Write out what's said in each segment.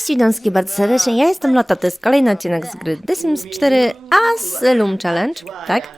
Cześć, witam bardzo serdecznie. Ja jestem Lota, to jest kolejny odcinek z gry The Sims 4 Asylum Challenge, tak?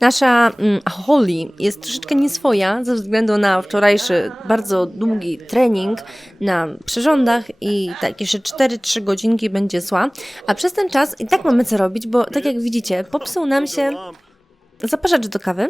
Nasza mm, Holly jest troszeczkę nieswoja ze względu na wczorajszy bardzo długi trening na przyrządach i tak jeszcze 4-3 godzinki będzie szła, a przez ten czas i tak mamy co robić, bo tak jak widzicie, popsuł nam się zaparzacz do kawy.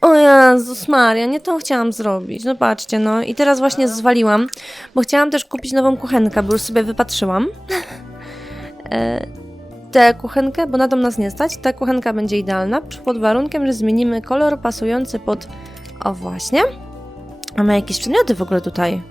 O Jezus Maria, nie to chciałam zrobić. No patrzcie, no. I teraz właśnie zwaliłam, bo chciałam też kupić nową kuchenkę, bo już sobie wypatrzyłam. e, tę kuchenkę, bo na to nas nie stać. Ta kuchenka będzie idealna, pod warunkiem, że zmienimy kolor pasujący pod... O właśnie. Mamy jakieś przedmioty w ogóle tutaj.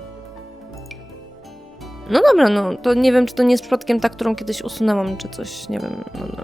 No dobra, no to nie wiem, czy to nie jest przypadkiem ta, którą kiedyś usunęłam, czy coś, nie wiem. No, no,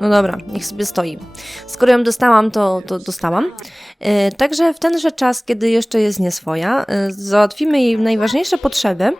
no dobra, niech sobie stoi. Skoro ją dostałam, to, to dostałam. E, także w tenże czas, kiedy jeszcze jest nieswoja, e, załatwimy jej najważniejsze potrzeby,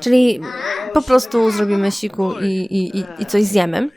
czyli po prostu zrobimy siku i, i, i, i coś zjemy.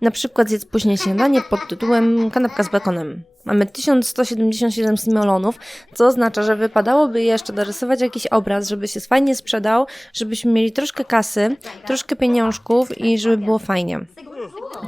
Na przykład zjedz później śniadanie pod tytułem kanapka z bekonem. Mamy 1177 simolonów, co oznacza, że wypadałoby jeszcze dorysować jakiś obraz, żeby się fajnie sprzedał, żebyśmy mieli troszkę kasy, troszkę pieniążków i żeby było fajnie.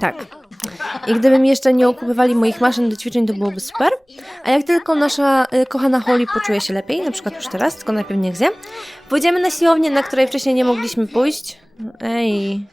Tak. I gdybym jeszcze nie okupywali moich maszyn do ćwiczeń, to byłoby super. A jak tylko nasza y, kochana Holly poczuje się lepiej, na przykład już teraz, tylko najpierw niech zje, pójdziemy na siłownię, na której wcześniej nie mogliśmy pójść. Ej,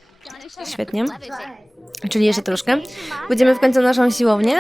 świetnie. Czyli jeszcze troszkę. Pójdziemy w końcu na naszą siłownię,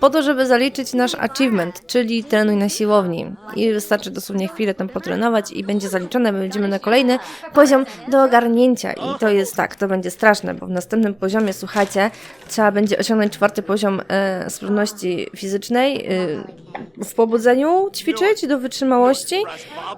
po to, żeby zaliczyć nasz achievement, czyli trenuj na siłowni. I wystarczy dosłownie chwilę tam potrenować i będzie zaliczone, będziemy na kolejny poziom do ogarnięcia. I to jest tak, to będzie straszne, bo w następnym poziomie, słuchajcie, trzeba będzie osiągnąć czwarty poziom e, sprawności fizycznej, e, w pobudzeniu ćwiczyć do wytrzymałości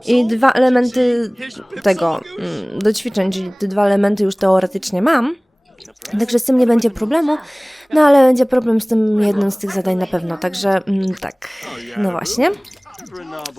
i dwa elementy tego mm, do ćwiczeń, czyli te dwa elementy już teoretycznie mam. Także z tym nie będzie problemu, no ale będzie problem z tym jednym z tych zadań na pewno. Także mm, tak, no właśnie.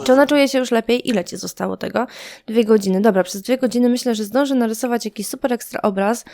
Czy ona czuje się już lepiej? Ile ci zostało tego? Dwie godziny. Dobra, przez dwie godziny myślę, że zdążę narysować jakiś super ekstra obraz.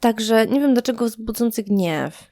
Także nie wiem dlaczego wzbudzący gniew.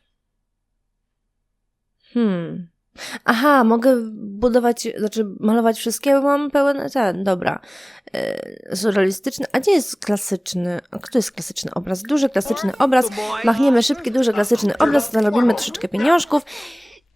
Hmm. Aha, mogę budować, znaczy malować wszystkie, bo mam pełen ten, dobra. Yy, surrealistyczny, a gdzie jest klasyczny? A kto jest klasyczny obraz? Duży klasyczny obraz. Machniemy szybki, duży klasyczny obraz, zarobimy troszeczkę pieniążków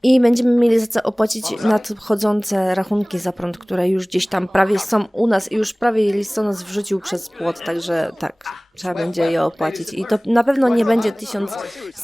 i będziemy mieli za co opłacić nadchodzące rachunki za prąd, które już gdzieś tam prawie są u nas i już prawie listonosz wrzucił przez płot, także tak, trzeba będzie je opłacić. I to na pewno nie będzie tysiąc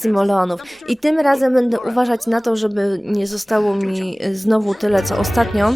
simoleonów. I tym razem będę uważać na to, żeby nie zostało mi znowu tyle, co ostatnio.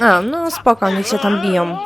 A, no spoko, niech się tam biją.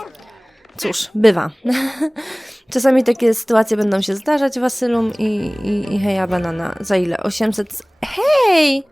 Cóż, bywa. Czasami takie sytuacje będą się zdarzać w Asylum i, i, i heja banana. Za ile? 800? Hej!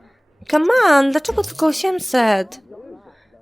Come on! Dlaczego tylko 800?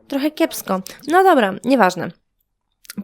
Trochę kiepsko. No dobra, nieważne.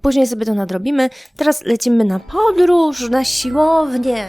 Później sobie to nadrobimy. Teraz lecimy na podróż, na siłownię.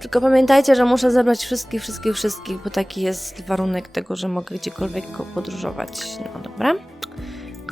Tylko pamiętajcie, że muszę zebrać wszystkich, wszystkich, wszystkich, bo taki jest warunek tego, że mogę gdziekolwiek podróżować. No dobra.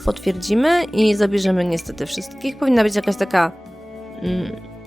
Potwierdzimy i zabierzemy niestety wszystkich. Powinna być jakaś taka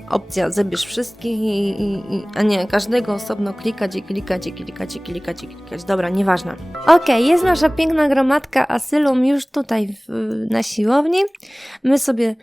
opcja zabierz wszystkich, i, i, a nie każdego osobno klikać i klikać i klikać i klikać i klikać. Dobra, nieważne. Okej, okay, jest nasza piękna gromadka Asylum już tutaj w, na siłowni. My sobie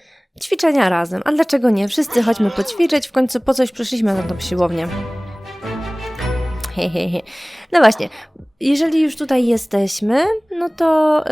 ćwiczenia razem. A dlaczego nie? Wszyscy chodźmy poćwiczyć, w końcu po coś przyszliśmy na tą siłownię. Hehehe. No właśnie, jeżeli już tutaj jesteśmy, no to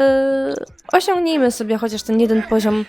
yy, osiągnijmy sobie chociaż ten jeden poziom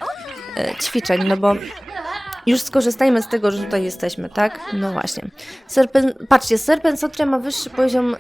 yy, ćwiczeń, no bo już skorzystajmy z tego, że tutaj jesteśmy, tak? No właśnie. Serpen... Patrzcie, Serpensotria ma wyższy poziom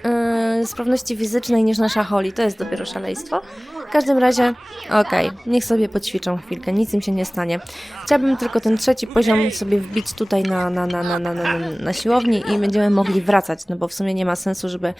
yy, sprawności fizycznej niż nasza Holly. To jest dopiero szaleństwo. W każdym razie, okej, okay, niech sobie poćwiczą chwilkę, nic im się nie stanie. Chciałabym tylko ten trzeci poziom sobie wbić tutaj na, na, na, na, na, na, na siłowni i będziemy mogli wracać, no bo w sumie nie ma sensu, żeby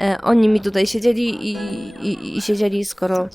e, oni mi tutaj siedzieli i, i, i siedzieli, skoro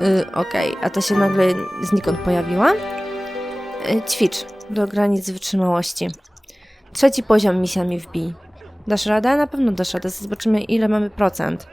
Yy, Okej, okay. a to się nagle znikąd pojawiła? Yy, ćwicz do granic wytrzymałości. Trzeci poziom misja mi wbij. Dasz radę? Na pewno dasz radę. Zobaczymy ile mamy procent.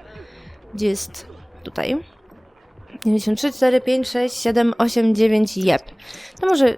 Gdzie jest? Tutaj. 93, 4, 5, 6, 7, 8, 9, jep. No może...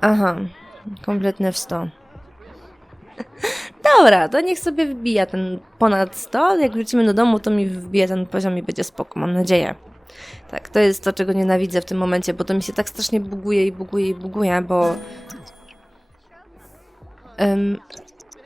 Aha, kompletne w 100. Dobra, to niech sobie wbija ten ponad 100. Jak wrócimy do domu, to mi wbije ten poziom i będzie spoko, mam nadzieję. Tak, to jest to, czego nienawidzę w tym momencie, bo to mi się tak strasznie buguje i buguje i buguje, bo... Um,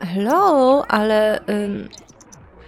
hello, ale um,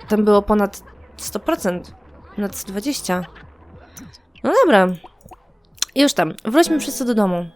tam było ponad 100%, ponad 120%. No dobra, już tam, wróćmy wszyscy do domu.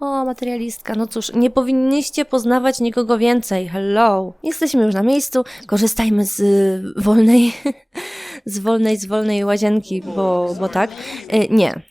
O, materialistka, no cóż, nie powinniście poznawać nikogo więcej. Hello. Jesteśmy już na miejscu, korzystajmy z y, wolnej, z wolnej, z wolnej łazienki, bo, bo tak. Y, nie.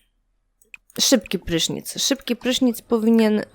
Szybki prysznic. Szybki prysznic powinien y,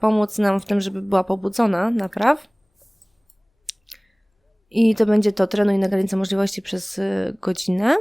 pomóc nam w tym, żeby była pobudzona, napraw. I to będzie to, trenuj na granicy możliwości przez y, godzinę.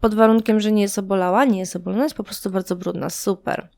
Pod warunkiem, że nie jest obolała, nie jest obolona, jest po prostu bardzo brudna. Super.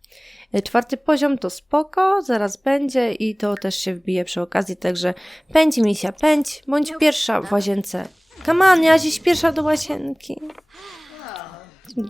Czwarty poziom to spoko, zaraz będzie i to też się wbije przy okazji, także pędź misia, pędź, bądź pierwsza w łazience. Come on, ja dziś pierwsza do łazienki.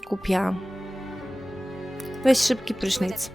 Głupia. Weź szybki prysznic.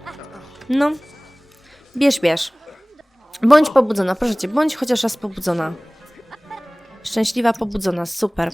No. Bierz, bierz. Bądź pobudzona, proszę cię, bądź chociaż raz pobudzona. Szczęśliwa, pobudzona, super.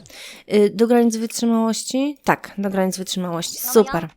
Y, Do granic wytrzymałości? Tak, do granic wytrzymałości, super.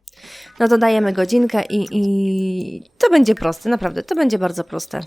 No to dajemy godzinkę i, i to będzie proste, naprawdę, to będzie bardzo proste.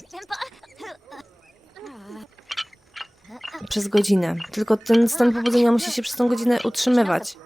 Przez godzinę. Tylko ten stan pobudzenia musi się przez tą godzinę utrzymywać.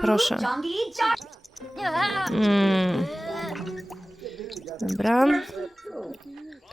Proszę. Mm. Dobra.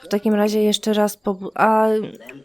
W takim razie jeszcze raz pobu... A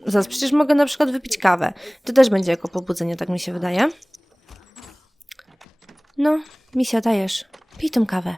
zaraz, przecież mogę na przykład wypić kawę. To też będzie jako pobudzenie, tak mi się wydaje. No, misia, dajesz. Pij tą kawę.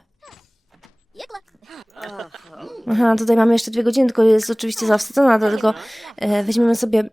Aha, tutaj mamy jeszcze dwie godziny, tylko jest oczywiście zawstydzona, dlatego e, weźmiemy sobie,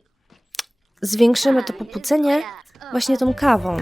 zwiększymy to pobudzenie właśnie tą kawą.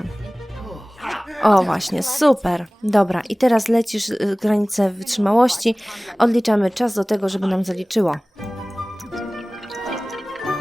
O, właśnie, super. Dobra, i teraz lecisz y, granicę wytrzymałości. Odliczamy czas do tego, żeby nam zaliczyło.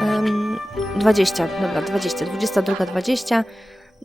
Ym, 20, dobra, 20, 22, 20,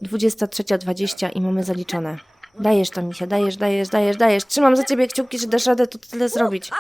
23, 20 i mamy zaliczone. Dajesz to mi się, dajesz, dajesz, dajesz, dajesz. Trzymam za ciebie kciuki, że dasz radę to tyle zrobić.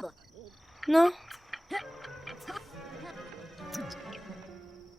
No.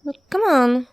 No, come on.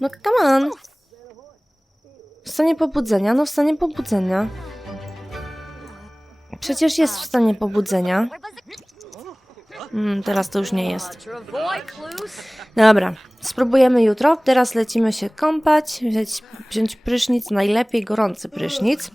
No, come on. W stanie pobudzenia? No, w stanie pobudzenia. Przecież jest w stanie pobudzenia. Mm, teraz to już nie jest. Dobra, spróbujemy jutro. Teraz lecimy się kąpać, wziąć, wziąć prysznic, najlepiej gorący prysznic.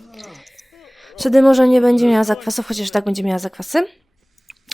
Wtedy może nie będzie miała zakwasów, chociaż tak będzie miała zakwasy.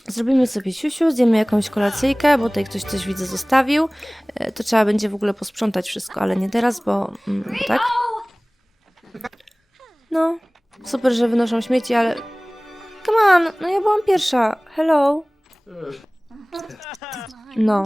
Zrobimy sobie siusiu, zjemy jakąś kolacyjkę, bo tutaj ktoś coś widzę zostawił. E, To trzeba będzie w ogóle posprzątać wszystko, ale nie teraz, bo, mm, tak. No, super, że wynoszą śmieci, ale... Come on, no ja byłam pierwsza. Hello. No,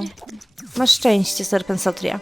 masz szczęście, Serpensotria.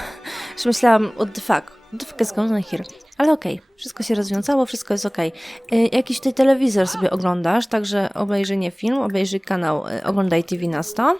Już myślałam, what the fuck, what the fuck is going on here? Ale okej, wszystko się rozwiązało, wszystko jest okej. Y, Jakiś tutaj telewizor sobie oglądasz, także obejrzyj film, obejrzyj kanał y, Oglądaj TV na 100.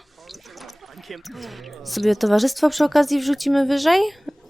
Sobie towarzystwo przy okazji wrzucimy wyżej.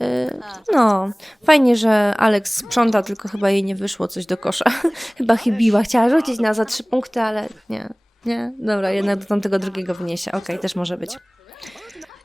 Y, No, fajnie, że Alex sprząta, tylko chyba jej nie wyszło coś do kosza. chyba chybiła, chciała rzucić na za trzy punkty, ale nie, nie. Dobra, jednak do tamtego drugiego wniesie. Okej, też może być.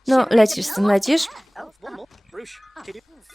No, lecisz z tym, lecisz.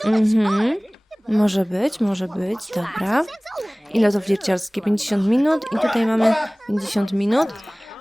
Mhm. Może być, może być, dobra. Ile to wierciarskie? 50 minut i tutaj mamy 50 minut.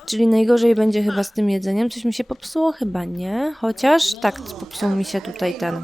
Czyli najgorzej będzie chyba z tym jedzeniem. Coś mi się popsuło? Chyba nie. Chociaż tak, popsuł mi się tutaj ten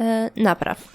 e, napraw.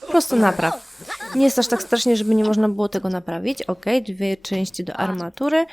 Po prostu napraw. Nie jest aż tak strasznie, żeby nie można było tego naprawić. Ok, dwie części do armatury.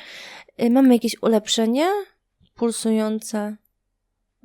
E, mamy jakieś ulepszenie. Pulsujące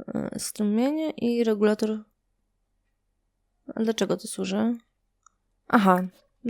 e, strumienie i regulator. A dlaczego to służy? Aha,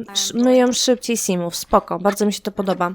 sz- myją szybciej simów. Spoko, bardzo mi się to podoba.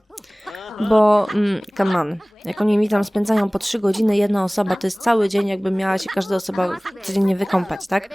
Bo, mm, come on, jak oni mi tam spędzają po 3 godziny jedna osoba, to jest cały dzień, jakby miała się każda osoba codziennie wykąpać, tak?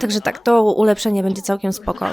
Także tak, to ulepszenie będzie całkiem spoko.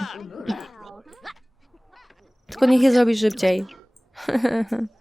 Tylko niech je zrobi szybciej.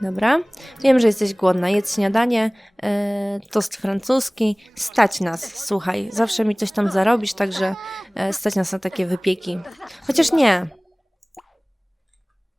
Dobra. Wiem, że jesteś głodna. Jedz śniadanie, e, tost francuski. Stać nas, słuchaj. Zawsze mi coś tam zarobisz, także e, stać nas na takie wypieki. Chociaż nie.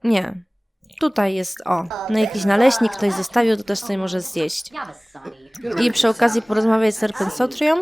Nie. Tutaj jest, o, no jakiś naleśnik ktoś zostawił, to też sobie może zjeść. I przy okazji porozmawiać z Serpensotrią.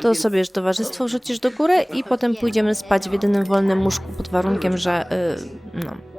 to sobie już towarzystwo wrzucisz do góry i potem pójdziemy spać w jedynym wolnym łóżku pod warunkiem, że y, no,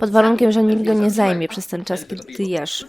pod warunkiem, że nikt go nie zajmie przez ten czas, kiedy ty jesz.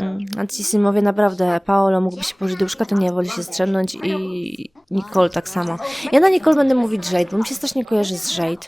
Mm, A ci naprawdę, Paolo mógłby się położyć do łóżka, to nie woli się strzemnąć i Nicole tak samo. Ja na Nicole będę mówić Jade, bo mi się strasznie kojarzy z Jade.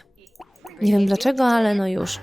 Nie wiem dlaczego, ale no już.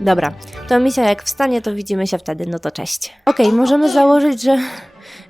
Dobra, to misja jak wstanie, to widzimy się wtedy, no to cześć. Okej, możemy założyć, że,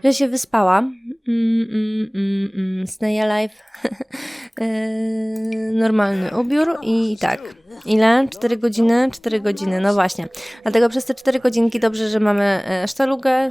że się wyspała. Mm, mm, mm, mm, alive. Eee, normalny ubiór i tak. Ile? 4 godziny? 4 godziny, no właśnie. Dlatego przez te 4 godzinki dobrze, że mamy e, sztalugę,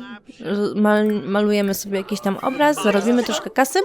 mal, malujemy sobie jakiś tam obraz, zarobimy troszkę kasy.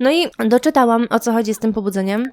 No i doczytałam, o co chodzi z tym pobudzeniem.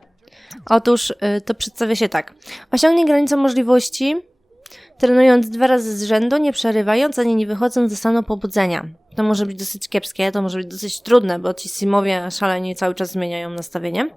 Otóż y, to przedstawia się tak. Osiągnij granicę możliwości, trenując dwa razy z rzędu, nie przerywając ani nie wychodząc ze stanu pobudzenia. To może być dosyć kiepskie, to może być dosyć trudne, bo ci simowie szaleni cały czas zmieniają nastawienie.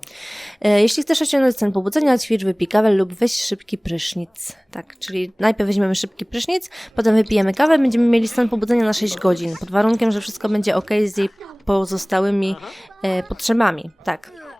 E, Jeśli chcesz osiągnąć stan pobudzenia, ćwicz wypij kawę lub weź szybki prysznic. Tak, czyli najpierw weźmiemy szybki prysznic, potem wypijemy kawę, będziemy mieli stan pobudzenia na 6 godzin, pod warunkiem, że wszystko będzie ok z jej pozostałymi e, potrzebami. Tak.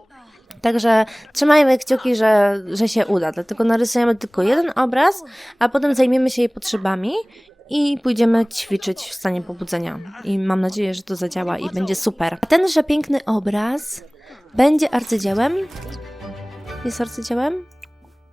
Także trzymajmy kciuki, że, że się uda. Dlatego narysujemy tylko jeden obraz, a potem zajmiemy się jej potrzebami i pójdziemy ćwiczyć w stanie pobudzenia. I mam nadzieję, że to zadziała i będzie super. A tenże piękny obraz będzie arcydziełem? Jest arcydziełem?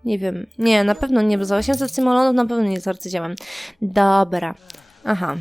Nie wiem. Nie, na pewno nie. Za 800 symolonów na pewno nie jest arcydziełem. Dobra. Aha.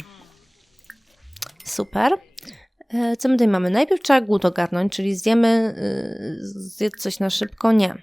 Super. E, Co my tutaj mamy? Najpierw trzeba głód ogarnąć, czyli zjemy, y, zjedz coś na szybko? Nie.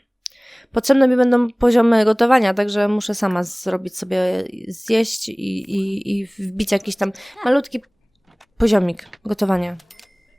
Potrzebne mi będą poziomy gotowania, także muszę sama zrobić sobie zjeść i, i, i wbić jakiś tam malutki poziomik gotowania.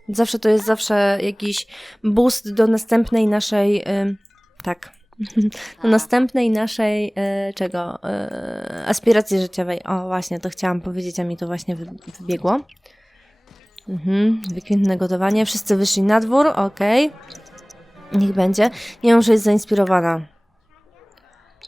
Zawsze to jest zawsze jakiś boost do następnej naszej, y, tak, do następnej naszej, y, czego, y, aspiracji życiowej. O, właśnie, to chciałam powiedzieć, a mi to właśnie wy, wybiegło. Mhm, wykwintne gotowanie. Wszyscy wyszli na dwór, okej. Niech będzie. Nie wiem, że jest zainspirowana.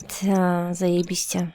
Ta, zajebiście.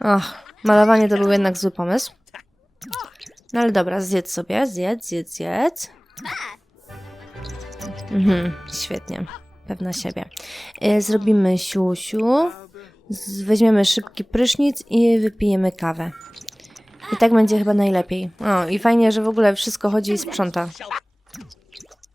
Ach, malowanie to był jednak zły pomysł. No ale dobra, zjedz sobie, zjedz, zjedz, zjedz. Mhm, świetnie. Pewna siebie. E, Zrobimy siusiu. Weźmiemy szybki prysznic i wypijemy kawę. I tak będzie chyba najlepiej. O, i fajnie, że w ogóle wszystko chodzi i sprząta.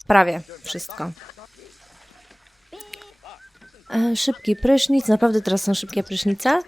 Prawie wszystko. E, szybki prysznic. Naprawdę teraz są szybkie prysznice.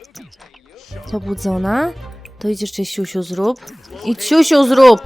Pobudzona. To idź jeszcze siusiu zrób. I siusiu zrób!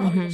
Mhm.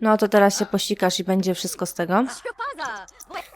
No to teraz się posikasz i będzie wszystko z tego.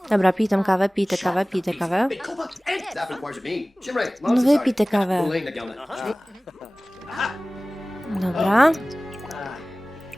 Dobra, pij tę kawę, pij tę kawę, pij tę kawę. No wypij tę kawę. Dobra.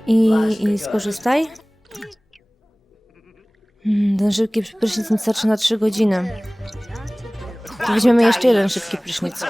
I, i skorzystaj. Hmm, ten szybki prysznic nie starczy na 3 godziny. To weźmiemy jeszcze jeden szybki prysznic.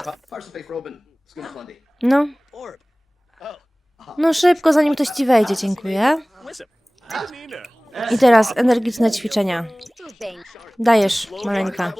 No. No szybko, zanim ktoś ci wejdzie, dziękuję. I teraz energiczne ćwiczenia. Dajesz, maleńka.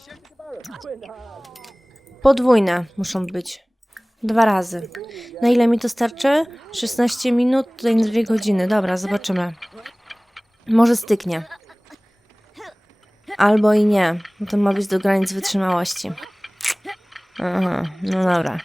Podwójne muszą być. Dwa razy. Na ile mi to starczy? 16 minut, tutaj na 2 godziny. Dobra, zobaczymy. Może styknie. Albo i nie. To ma być do granic wytrzymałości. Aha, no dobra.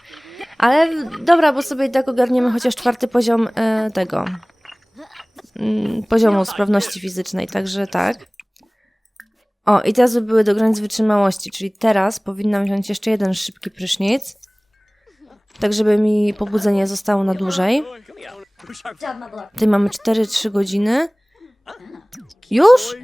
Ale dobra, bo sobie i tak ogarniemy chociaż czwarty poziom e, tego. Mm, poziomu sprawności fizycznej, także tak. O, i teraz by były do granic wytrzymałości, czyli teraz powinnam wziąć jeszcze jeden szybki prysznic, tak żeby mi pobudzenie zostało na dłużej. Tutaj mamy 4-3 godziny. Już?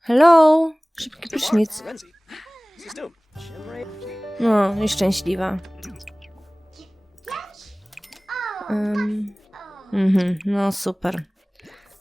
Hello? Szybki prysznic. No, nieszczęśliwa. Um, mhm, no super.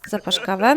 Zapasz kawę.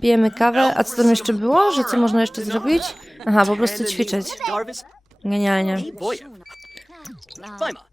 Pijemy kawę. A co tam jeszcze było? Że co można jeszcze zrobić? Aha, po prostu ćwiczyć. Genialnie.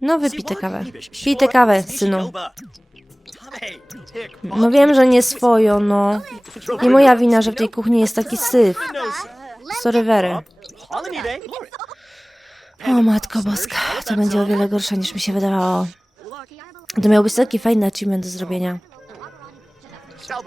No wypij kawę. Pij tę kawę, synu. No wiem, że nie swoją, no. Nie moja wina, że w tej kuchni jest taki syf. Sorry, Wery. O matko boska, to będzie o wiele gorsze niż mi się wydawało. To miał być taki fajny achievement do zrobienia.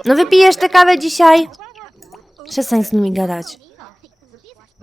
No wypijesz tę kawę dzisiaj? Przestań z nimi gadać.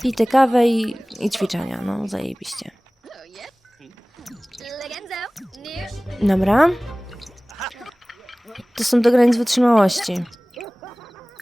Pij tę kawę i, i ćwiczenia, no zajebiście. Dobra. To są do granic wytrzymałości.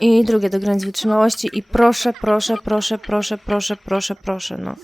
I drugie do granic wytrzymałości. I proszę, proszę, proszę, proszę, proszę, proszę, proszę, no.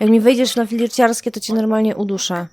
Jak mi wejdziesz na filirciarskie, to cię normalnie uduszę.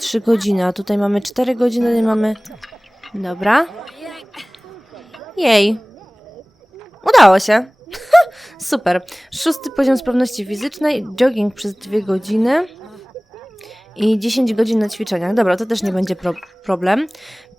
Trzy godziny, a tutaj mamy cztery godziny, tutaj mamy... Dobra. Jej. Udało się. Super. Szósty poziom sprawności fizycznej, jogging przez dwie godziny i 10 godzin na ćwiczeniach. Dobra, to też nie będzie pro problem.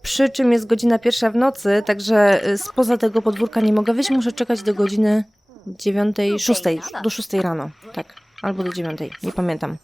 Przy czym jest godzina pierwsza w nocy, także y, spoza tego podwórka nie mogę wyjść, muszę czekać do godziny 9, 6, do 6 rano. Tak, albo do 9, nie pamiętam.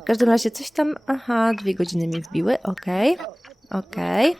W każdym razie coś tam, aha, dwie godziny mi wbiły, okej, okej.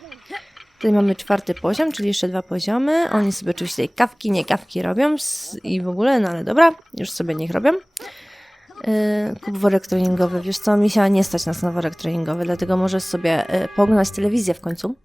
Tutaj mamy czwarty poziom, czyli jeszcze dwa poziomy. Oni sobie oczywiście kawki, nie kawki robią i w ogóle, no ale dobra, już sobie niech robią. Yy, kup worek treningowy. Wiesz co, Misia nie stać nas na worek treningowy, dlatego możesz sobie yy, pooglądać telewizję w końcu.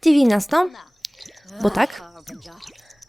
TV nas to, bo tak.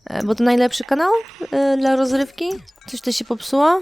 Yy, bo to najlepszy kanał yy, dla rozrywki. Coś to się popsuło?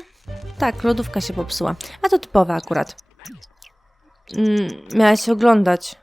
Tak, lodówka się popsuła. A to typowe akurat. Mm, miałaś oglądać.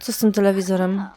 Co z tym telewizorem?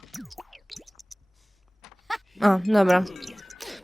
A, dobra.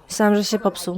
Myślałam, że się popsuł.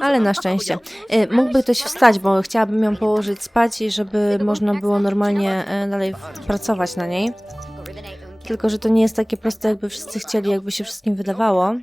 Ale na szczęście. Y, Mógłby ktoś wstać, bo chciałabym ją położyć spać i żeby można było normalnie e, dalej pracować na niej. Tylko, że to nie jest takie proste, jakby wszyscy chcieli, jakby się wszystkim wydawało.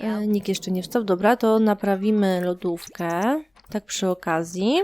E, Nikt jeszcze nie wstał. Dobra, to naprawimy lodówkę. Tak przy okazji.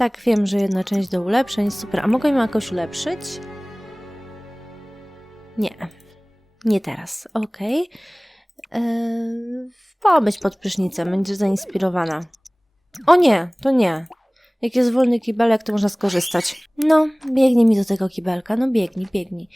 Tak, wiem, że jedna część do ulepszeń. Super. A mogę ją jakoś ulepszyć? Nie. Nie teraz. Okej. Eee, pomyśl pod prysznicem, będziesz zainspirowana. O nie, to nie. Jak jest wolny kibelek, to można skorzystać. No, biegnij mi do tego kibelka. No biegnij, biegnij.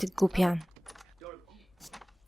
Ty głupia.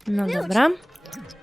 No dobra.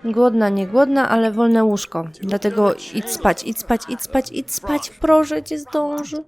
Głodna, nie głodna, ale wolne łóżko. Dlatego idź spać, idź spać, idź spać, idź spać. Proszę cię, zdąży.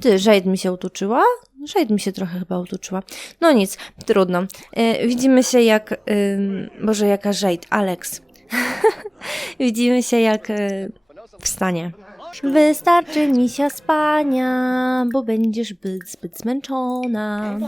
Ty, Jade mi się utuczyła? Jade mi się trochę chyba utuczyła. No nic, trudno. E, widzimy się jak... ym, Boże, jaka Jade? Alex. widzimy się jak e, wstanie. Wystarczy misia spania, bo będziesz zbyt, zbyt zmęczona.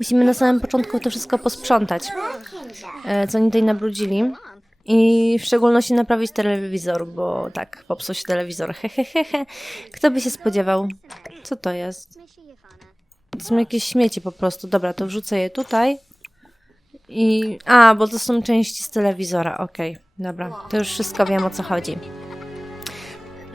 Musimy na samym początku to wszystko posprzątać, e, co oni tutaj nabrudzili. I w szczególności naprawić telewizor, bo tak, popsuł się telewizor. Hehehehe. Kto by się spodziewał? Co to jest? To są jakieś śmieci po prostu. Dobra, to wrzucę je tutaj. I. A, bo to są części z telewizora. Okej, dobra. To już wszystko wiem o co chodzi.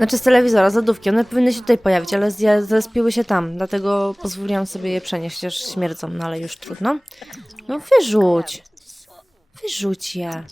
Znaczy z telewizora, zadówki. One powinny się tutaj pojawić, ale zja- zrespiły się tam. Dlatego pozwoliłam sobie je przenieść, chociaż śmierdzą, no ale już trudno. No wyrzuć. Wyrzuć je.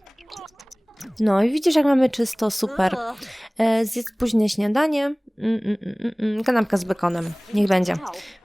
No i widzisz, jak mamy czysto, super. E, zjedz późne śniadanie. Mm, mm, mm. Kanapka z bekonem. Niech będzie.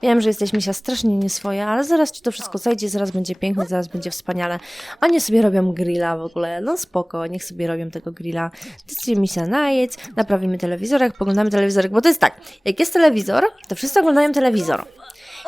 Wiem, że jesteś misia strasznie nieswoja, ale zaraz ci to wszystko zajdzie, zaraz będzie pięknie, zaraz będzie wspaniale. Oni sobie robią grilla w ogóle. No spoko, niech sobie robią tego grilla. Ty sobie misia najedz, naprawimy telewizorek, poglądamy telewizorek, bo to jest tak, jak jest telewizor, to wszyscy oglądają telewizor.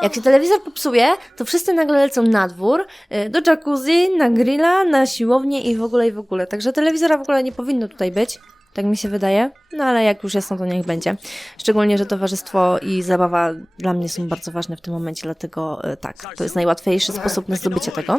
Jak się telewizor popsuje, to wszyscy nagle lecą na dwór, y, do jacuzzi, na grilla, na siłownię i w ogóle i w ogóle. Także telewizora w ogóle nie powinno tutaj być. Tak mi się wydaje. No ale jak już jest, no to niech będzie. Szczególnie, że towarzystwo i zabawa dla mnie są bardzo ważne w tym momencie, dlatego y, tak, to jest najłatwiejszy sposób na zdobycie tego.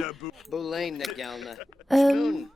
Ym,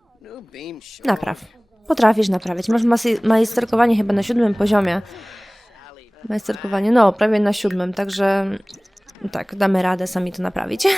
napraw. Potrafisz naprawiać. Masz majsterkowanie chyba na siódmym poziomie. Majsterkowanie, no, prawie na siódmym, także tak, damy radę sami to naprawić.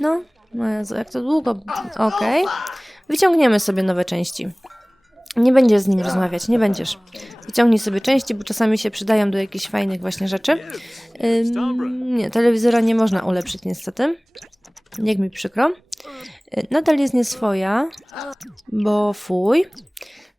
No, no Jezu, jak to długo. Okej. Wyciągniemy sobie nowe części. Nie będziesz z nim rozmawiać, nie będziesz. Wyciągnij sobie części, bo czasami się przydają do jakichś fajnych właśnie rzeczy. Ym, nie, telewizora nie można ulepszyć niestety. Jak mi przykro. Y, Nadal jest nieswoja, bo fuj.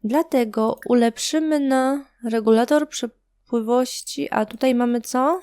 Dlatego ulepszymy na regulator przepływości, a tutaj mamy co?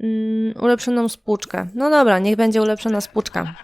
Mm, ulepszoną spłuczkę. No dobra, niech będzie ulepszona spłuczka.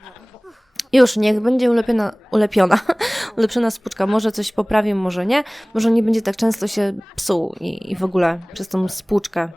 Już, niech będzie ulepiona, ulepiona, ulepszona spłuczka. Może coś poprawi, może nie. Może nie będzie tak często się psuł i, i w ogóle przez tą spłuczkę.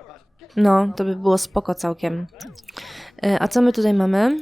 No, to by było spoko całkiem. E, A co my tutaj mamy?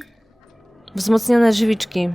Wzmocnione drzwiczki.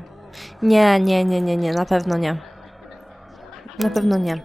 Nie, nie, nie, nie, nie, na pewno nie. Na pewno nie.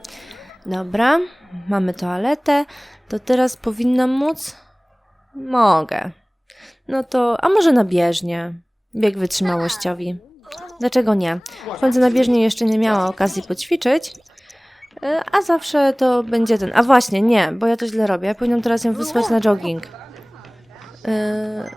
Dobra, mamy toaletę. To teraz powinnam móc? Mogę. No to, a może na bieżnię? Bieg wytrzymałościowi. Dlaczego nie? Chodzę na bieżnię jeszcze nie miała okazji poćwiczyć. E, A zawsze to będzie ten. A właśnie, nie, bo ja to źle robię. Ja powinnam teraz ją wysłać na jogging.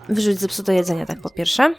Yy, wyrzuć zepsute jedzenie, tak po pierwsze.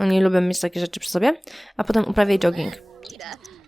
Oni lubią mieć takie rzeczy przy sobie. A potem uprawiaj jogging.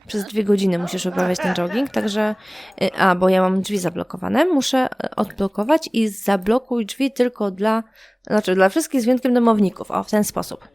Przez dwie godziny musisz uprawiać ten jogging, także... yy, A, bo ja mam drzwi zablokowane. Muszę yy, odblokować i zablokuj drzwi tylko dla... Znaczy, dla wszystkich z wyjątkiem domowników. O, w ten sposób.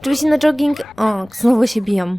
Oczywiście na jogging... O, znowu się biją.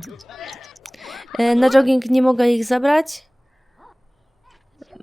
Yy, Na jogging nie mogę ich zabrać.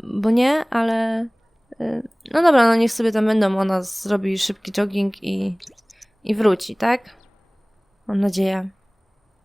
Bo nie, ale... yy, No dobra, no niech sobie tam będą. Ona zrobi szybki jogging i... I wróci, tak? Mam nadzieję.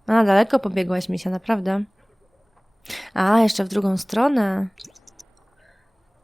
A, daleko pobiegłaś mi się, naprawdę. A, jeszcze w drugą stronę.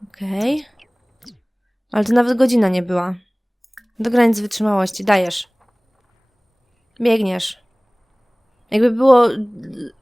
Okej. Ale to nawet godzina nie była. Do granic wytrzymałości. Dajesz. Biegniesz. Jakby było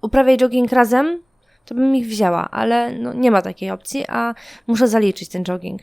uprawiaj jogging razem, to bym ich wzięła, ale no, nie ma takiej opcji, a muszę zaliczyć ten jogging.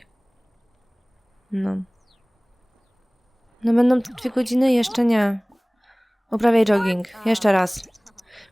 No. No będą te dwie godziny? Jeszcze nie. Uprawiaj jogging. Jeszcze raz.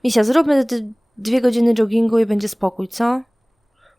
Misia, zróbmy te dwie godziny joggingu i będzie spokój, co?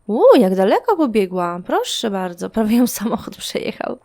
Uuu, jak daleko pobiegła. Proszę bardzo. Prawie ją samochód przejechał.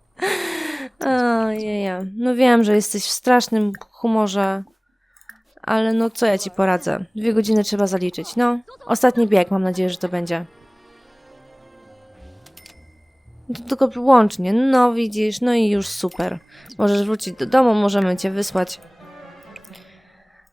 Ojeja. No wiem, że jesteś w strasznym humorze. Ale no co ja ci poradzę? Dwie godziny trzeba zaliczyć. No, ostatni bieg, mam nadzieję, że to będzie. No To tylko łącznie. No widzisz, no i już super. Możesz wrócić do domu, możemy cię wysłać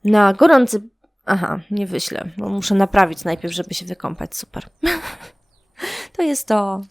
na gorący... Aha, nie wyślę, bo muszę naprawić najpierw, żeby się wykąpać. Super. to jest to.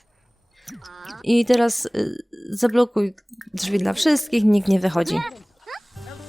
I teraz y, zablokuj drzwi dla wszystkich, nikt nie wychodzi.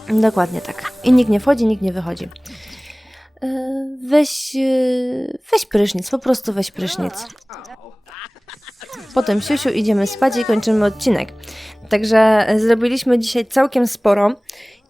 Dokładnie tak. I nikt nie wchodzi, nikt nie wychodzi. Y, Weź, y, weź prysznic, po prostu weź prysznic. Potem siusiu idziemy spać i kończymy odcinek. Także zrobiliśmy dzisiaj całkiem sporo.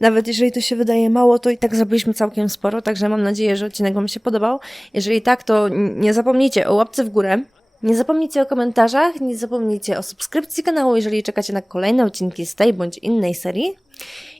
Nawet jeżeli to się wydaje mało, to i tak zrobiliśmy całkiem sporo, także mam nadzieję, że odcinek Wam się podobał. Jeżeli tak, to nie zapomnijcie o łapce w górę. Nie zapomnijcie o komentarzach, nie zapomnijcie o subskrypcji kanału, jeżeli czekacie na kolejne odcinki z tej bądź innej serii.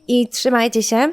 I trzymajcie się.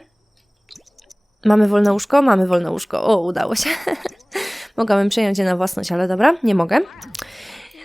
Mamy wolne łóżko? Mamy wolne łóżko. O, udało się. Mogłabym przejąć je na własność, ale dobra, nie mogę.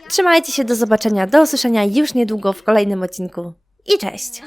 Trzymajcie się, do zobaczenia, do usłyszenia już niedługo w kolejnym odcinku. I cześć!